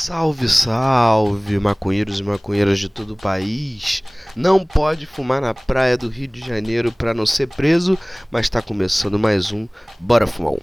Salve, salve, maconheiros e maconheiras de todo o país. Não pode fumar na praia do Rio de Janeiro para não ser preso, mas está começando mais um Bora Fumar um.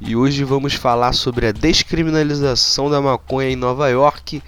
E hoje vamos falar sobre a descriminalização da maconha em Nova York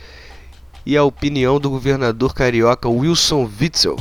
e a opinião do governador carioca Wilson Witzel.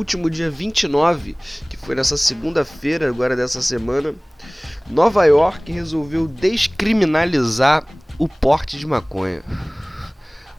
Último dia 29, que foi nessa segunda-feira, agora dessa semana, Nova York resolveu descriminalizar o porte de maconha.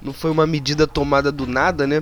Não foi uma medida tomada do nada, né?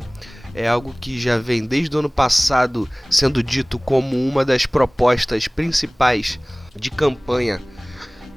É algo que já vem desde o ano passado sendo dito como uma das propostas principais de campanha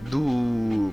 do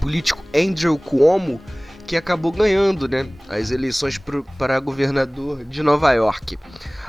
político Andrew Cuomo que acabou ganhando né, as eleições para governador de Nova York.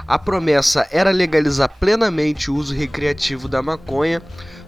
A promessa era legalizar plenamente o uso recreativo da maconha,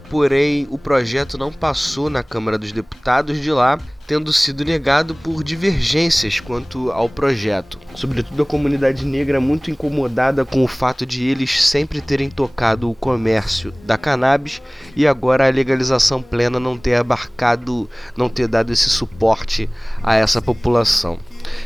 porém o projeto não passou na Câmara dos Deputados de lá, tendo sido negado por divergências quanto ao projeto. Sobretudo a comunidade negra muito incomodada com o fato de eles sempre terem tocado o comércio da cannabis e agora a legalização plena não ter abarcado, não ter dado esse suporte a essa população.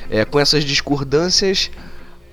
É, com essas discordâncias,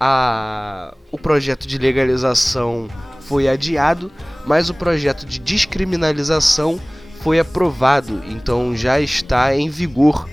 a, o projeto de legalização foi adiado, mas o projeto de descriminalização foi aprovado, então já está em vigor.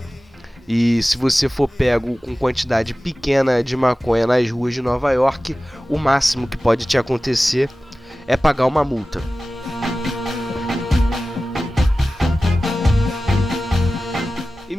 E se você for pego com quantidade pequena de maconha nas ruas de Nova York, o máximo que pode te acontecer é pagar uma multa.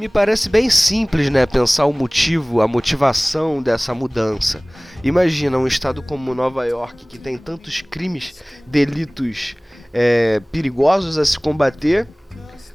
Me parece bem simples, né, pensar o motivo, a motivação dessa mudança. Imagina um estado como Nova York, que tem tantos crimes, delitos é, perigosos a se combater,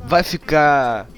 vai ficar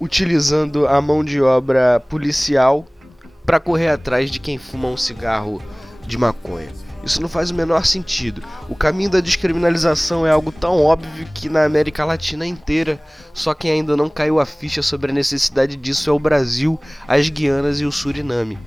utilizando a mão de obra policial para correr atrás de quem fuma um cigarro de maconha. Isso não faz o menor sentido. O caminho da descriminalização é algo tão óbvio que na América Latina inteira, só quem ainda não caiu a ficha sobre a necessidade disso é o Brasil, as Guianas e o Suriname.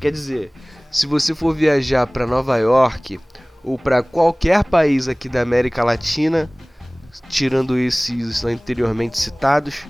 Quer dizer, se você for viajar para Nova York ou para qualquer país aqui da América Latina, tirando esses anteriormente citados,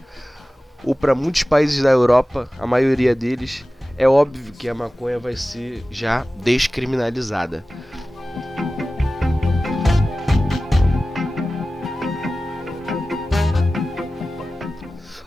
ou para muitos países da Europa, a maioria deles, é óbvio que a maconha vai ser já descriminalizada.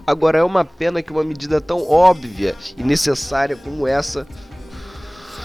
Agora é uma pena que uma medida tão óbvia e necessária como essa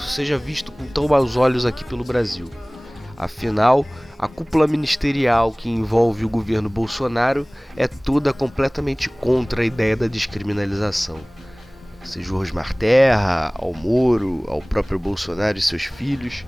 seja visto com tão maus olhos aqui pelo Brasil. Afinal, a cúpula ministerial que envolve o governo Bolsonaro é toda completamente contra a ideia da descriminalização. Seja o Rosmar Terra, ao Moro, ao próprio Bolsonaro e seus filhos,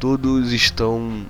todos estão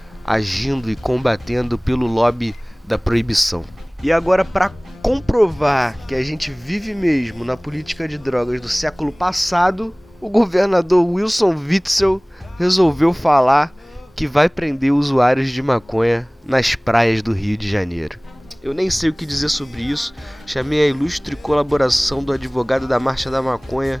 agindo e combatendo pelo lobby da proibição. E agora, para comprovar que a gente vive mesmo na política de drogas do século passado, o governador Wilson Witzel resolveu falar que vai prender usuários de maconha nas praias do Rio de Janeiro. Eu nem sei o que dizer sobre isso. Chamei a ilustre colaboração do advogado da Marcha da Maconha,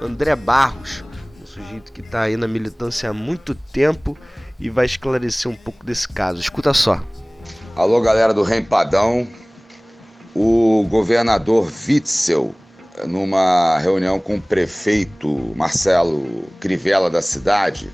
André Barros, um sujeito que está aí na militância há muito tempo e vai esclarecer um pouco desse caso. Escuta só. Alô, galera do Rempadão. O governador Witzel, numa reunião com o prefeito Marcelo Crivella da cidade,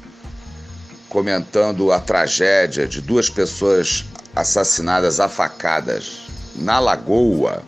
comentando a tragédia de duas pessoas assassinadas a facadas na Lagoa,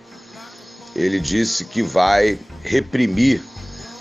ele disse que vai reprimir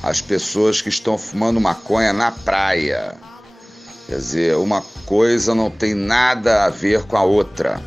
as pessoas que estão fumando maconha na praia. Quer dizer, uma coisa não tem nada a ver com a outra.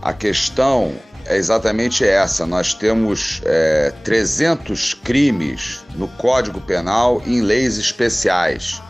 A questão é exatamente essa: nós temos é, 300 crimes no Código Penal em leis especiais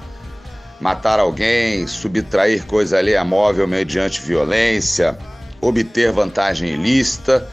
matar alguém, subtrair coisa alheia móvel mediante violência, obter vantagem ilícita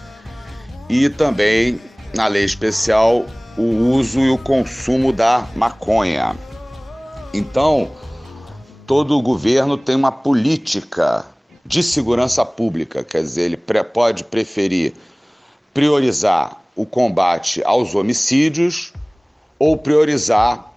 e também, na lei especial, o uso e o consumo da maconha. Então, todo o governo tem uma política de segurança pública, quer dizer, ele pode preferir priorizar o combate aos homicídios ou priorizar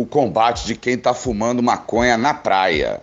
o combate de quem está fumando maconha na praia.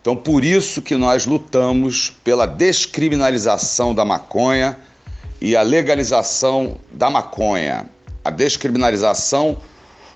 Então, por isso que nós lutamos pela descriminalização da maconha e a legalização da maconha, a descriminalização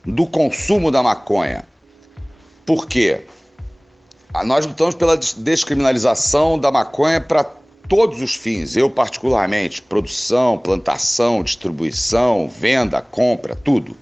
do consumo da maconha. Por quê? Ah, nós lutamos pela descriminalização da maconha para todos os fins, eu particularmente, produção, plantação, distribuição, venda, compra, tudo.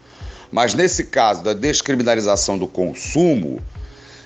Mas nesse caso da descriminalização do consumo,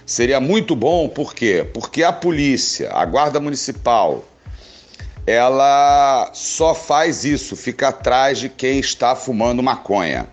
seria muito bom, por quê? Porque a polícia, a guarda municipal, ela só faz isso, fica atrás de quem está fumando maconha.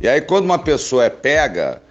E aí quando uma pessoa é pega,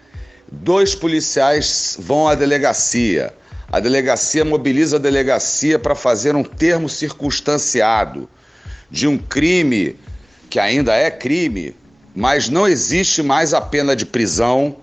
dois policiais vão à delegacia. A delegacia mobiliza a delegacia para fazer um termo circunstanciado de um crime que ainda é crime, mas não existe mais a pena de prisão,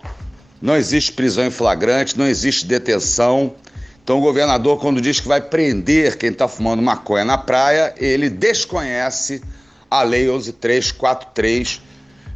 não existe prisão em flagrante, não existe detenção. Então o governador, quando diz que vai prender quem está fumando maconha na praia, ele desconhece a Lei 11343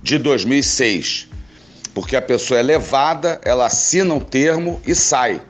de 2006. Porque a pessoa é levada, ela assina um termo e sai.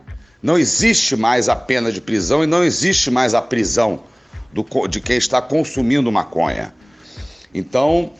Não existe mais a pena de prisão e não existe mais a prisão do, de quem está consumindo maconha. Então,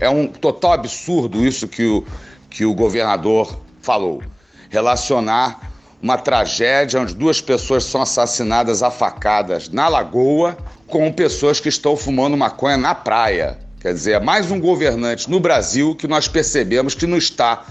é um total absurdo isso que o, que o governador falou. Relacionar uma tragédia onde duas pessoas são assassinadas a facadas na lagoa com pessoas que estão fumando maconha na praia. Quer dizer, é mais um governante no Brasil que nós percebemos que não está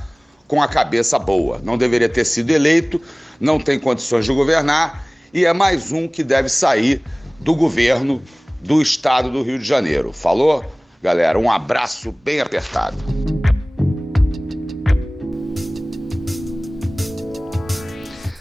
com a cabeça boa. Não deveria ter sido eleito, não tem condições de governar e é mais um que deve sair do governo do estado do Rio de Janeiro. Falou? Galera, um abraço bem apertado.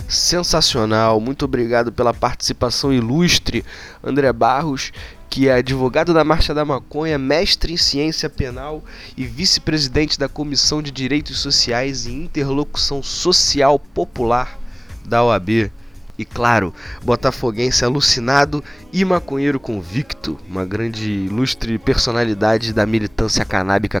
Sensacional, muito obrigado pela participação ilustre, André Barros, que é advogado da Marcha da Maconha, mestre em ciência penal e vice-presidente da Comissão de Direitos Sociais e Interlocução Social Popular da OAB. E claro, botafoguense alucinado e maconheiro convicto, uma grande ilustre personalidade da militância canábica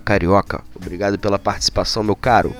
carioca. Obrigado pela participação, meu caro.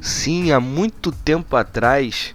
Sim, há muito tempo atrás,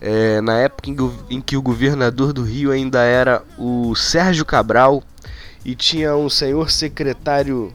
é, na época em, que o governador do Rio ainda era o Sérgio Cabral e tinha um senhor secretário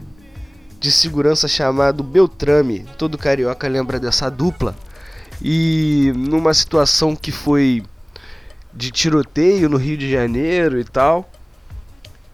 de segurança chamado Beltrame. Todo carioca lembra dessa dupla. E numa situação que foi de tiroteio no Rio de Janeiro e tal,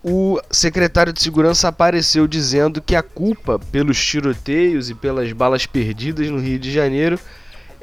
o secretário de segurança apareceu dizendo que a culpa pelos tiroteios e pelas balas perdidas no Rio de Janeiro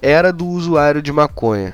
era do usuário de maconha.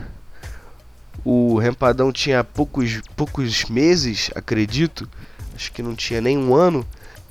O Rempadão tinha poucos, poucos meses, acredito, acho que não tinha nem um ano,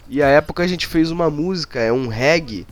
e à época a gente fez uma música, é um reggae,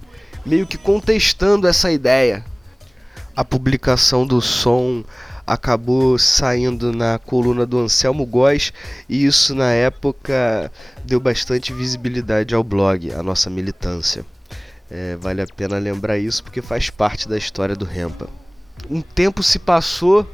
meio que contestando essa ideia. A publicação do som acabou saindo na coluna do Anselmo Góes e isso na época deu bastante visibilidade ao blog, a nossa militância. É, vale a pena lembrar isso porque faz parte da história do Rempa. Um tempo se passou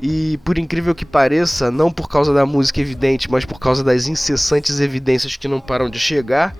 e por incrível que pareça, não por causa da música evidente, mas por causa das incessantes evidências que não param de chegar,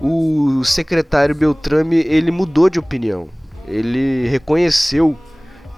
o secretário Beltrame ele mudou de opinião. Ele reconheceu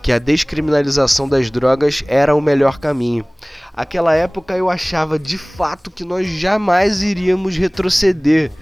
que a descriminalização das drogas era o melhor caminho. Aquela época eu achava de fato que nós jamais iríamos retroceder,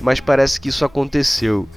mas parece que isso aconteceu.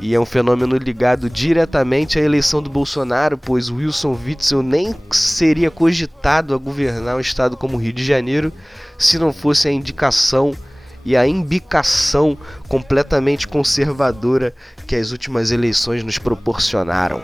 E é um fenômeno ligado diretamente à eleição do Bolsonaro, pois Wilson Witzel nem seria cogitado a governar um estado como o Rio de Janeiro se não fosse a indicação e a imbicação completamente conservadora que as últimas eleições nos proporcionaram.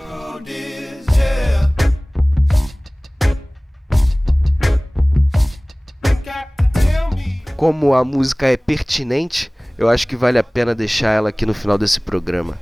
Como a música é pertinente, eu acho que vale a pena deixar ela aqui no final desse programa.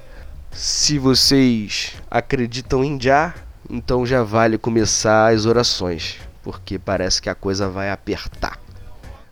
Se vocês acreditam em Já, então já vale começar as orações, porque parece que a coisa vai apertar.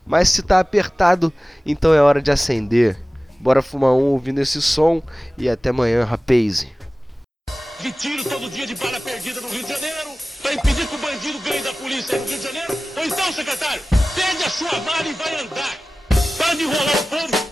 Mas se tá apertado, então é hora de acender. Bora fumar um ouvindo esse som e até amanhã, rapaz. De tiro todo dia de bala perdida no Rio de Janeiro, para impedir que o bandido ganhe da polícia no Rio de Janeiro. Ou então, secretário, pegue a sua mala e vai andar. Para de enrolar o povo.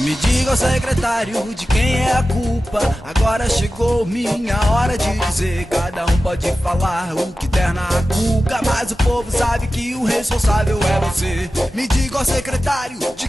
Me diga, secretário, de quem é a culpa? Agora chegou minha hora de dizer. Cada um pode falar o que der na cuca, mas o povo sabe que o responsável é você. Me diga, secretário, de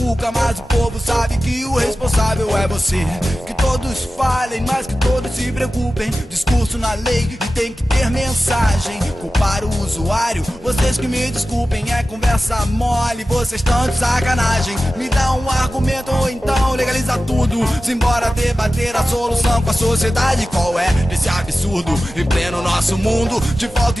cuca, mas o povo sabe que o responsável é você. Que todos falem, mas que todos se preocupem. Discurso na lei e tem que ter mensagem. Culpar o usuário, vocês que me desculpem, é conversa mole, vocês estão de sacanagem. Me dá um argumento ou então legaliza tudo. Simbora debater a solução com a sociedade. Qual é esse absurdo em pleno nosso mundo? De falta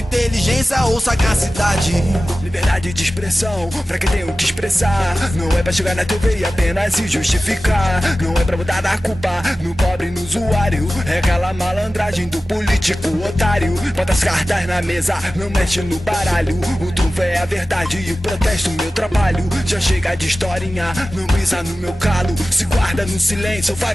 inteligência ou sagacidade? Liberdade de expressão, pra quem tem o que expressar. Não é pra chegar na TV e apenas se justificar. Não é pra botar a culpa no pobre, no usuário. É aquela malandragem do político otário. Bota as cartas na mesa, não mexe no baralho. O trunfo é a verdade e o protesto meu trabalho. Já chega de historinha, não pisa no meu calo. Se guarda no silêncio, vai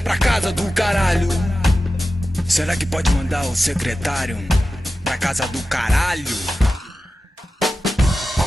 pra casa do caralho. Será que pode mandar o secretário pra casa do caralho?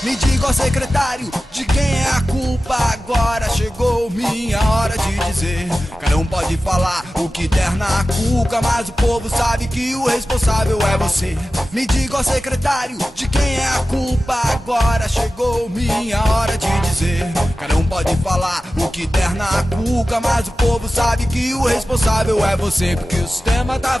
Me diga, ó secretário, de quem é a culpa? Agora chegou minha hora de dizer. Cada um pode falar o que der na cuca, mas o povo sabe que o responsável é você. Me diga, ó secretário, de quem é a culpa? Agora chegou minha hora de dizer. Cada um pode falar o que der na cuca, mas o povo sabe que o responsável é você. Porque o sistema tá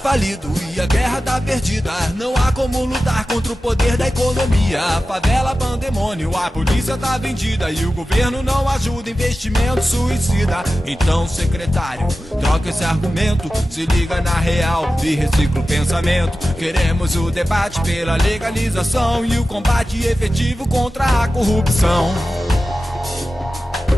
falido e a guerra tá perdida. Não há como lutar contra o poder da economia. A favela, pandemia demônio. A polícia tá vendida e o governo não ajuda. Investimento suicida. Então, secretário, troca esse argumento. Se liga na real e recicla o pensamento. Queremos o debate pela legalização e o combate efetivo contra a corrupção.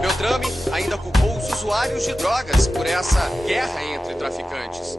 Beltrame ainda culpou os usuários de drogas por essa guerra entre traficantes.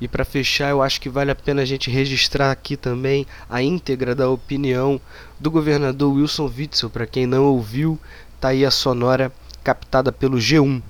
E para fechar, eu acho que vale a pena a gente registrar aqui também a íntegra da opinião do governador Wilson Witzel. Para quem não ouviu, tá aí a sonora captada pelo G1.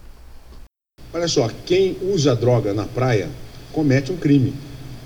Olha só, quem usa droga na praia comete um crime.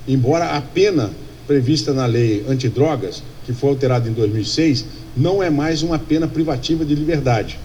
Embora a pena prevista na lei antidrogas, que foi alterada em 2006, não é mais uma pena privativa de liberdade.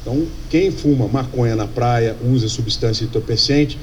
Então, quem fuma maconha na praia, usa substância entorpecente,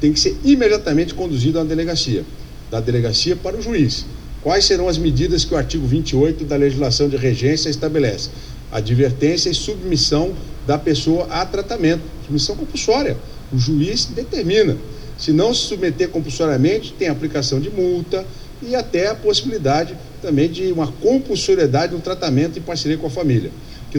tem que ser imediatamente conduzido à delegacia, da delegacia para o juiz. Quais serão as medidas que o artigo 28 da legislação de regência estabelece? Advertência e submissão da pessoa a tratamento, submissão compulsória. O juiz determina. Se não se submeter compulsoriamente, tem aplicação de multa e até a possibilidade também de uma compulsoriedade no tratamento em parceria com a família. O que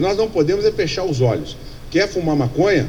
nós não podemos é fechar os olhos. Quer fumar maconha?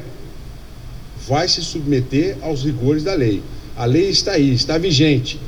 Vai se submeter aos rigores da lei. A lei está aí, está vigente.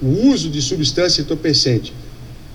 O uso de substância entorpecente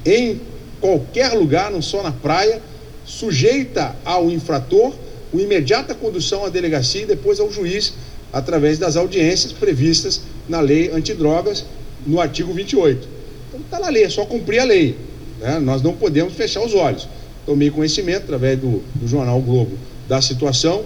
em qualquer lugar, não só na praia, sujeita ao infrator o imediata condução à delegacia e depois ao juiz através das audiências previstas na lei antidrogas no artigo 28. Então está na lei, é só cumprir a lei. Né? Nós não podemos fechar os olhos. Tomei conhecimento através do, do jornal Globo da situação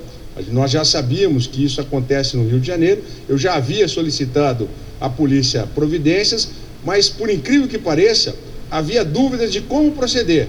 nós já sabíamos que isso acontece no Rio de Janeiro, eu já havia solicitado à polícia providências, mas por incrível que pareça, havia dúvidas de como proceder.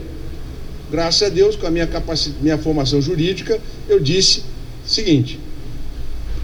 Graças a Deus, com a minha, capac... minha formação jurídica, eu disse o seguinte: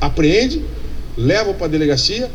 apreende, leva para a delegacia,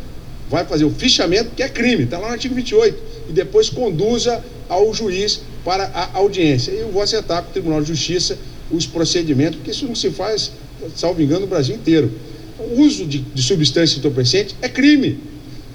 vai fazer o fichamento, que é crime, está lá no artigo 28, e depois conduza ao juiz para a audiência. E eu vou acertar com o Tribunal de Justiça os procedimentos, porque isso não se faz salvo engano, no Brasil inteiro. O uso de, de substância entorpecente é crime,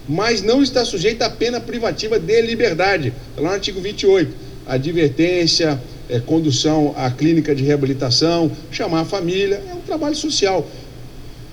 mas não está sujeito à pena privativa de liberdade. Está lá no artigo 28. Advertência, é, condução à clínica de reabilitação, chamar a família, é um trabalho social.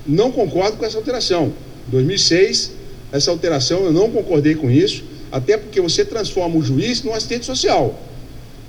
Não concordo com essa alteração. 2006, essa alteração, eu não concordei com isso, até porque você transforma o juiz num assistente social.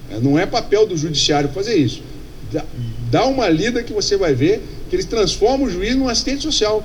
É, não é papel do judiciário fazer isso. Dá uma lida que você vai ver que eles transformam o juiz num assistente social.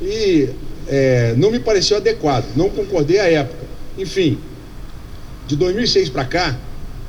E é, não me pareceu adequado, não concordei à época. Enfim, de 2006 para cá,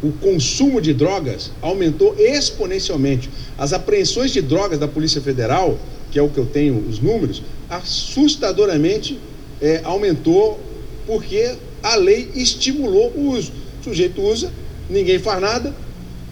o consumo de drogas aumentou exponencialmente. As apreensões de drogas da Polícia Federal, que é o que eu tenho os números, assustadoramente é, aumentou porque a lei estimulou o uso. O sujeito usa, ninguém faz nada,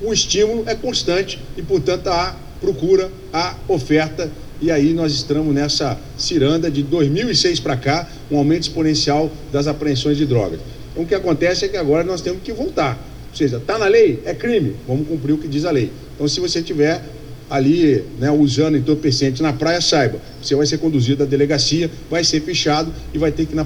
o estímulo é constante e, portanto, há procura, há oferta. E aí nós estamos nessa ciranda de 2006 para cá, um aumento exponencial das apreensões de drogas. Então, o que acontece é que agora nós temos que voltar. Ou seja, está na lei, é crime, vamos cumprir o que diz a lei. Então, se você tiver ali né, usando entorpecente na praia, saiba, você vai ser conduzido à delegacia, vai ser fichado e vai ter que ir na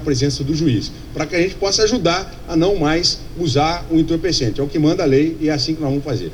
presença do juiz, para que a gente possa ajudar a não mais usar o entorpecente. É o que manda a lei e é assim que nós vamos fazer.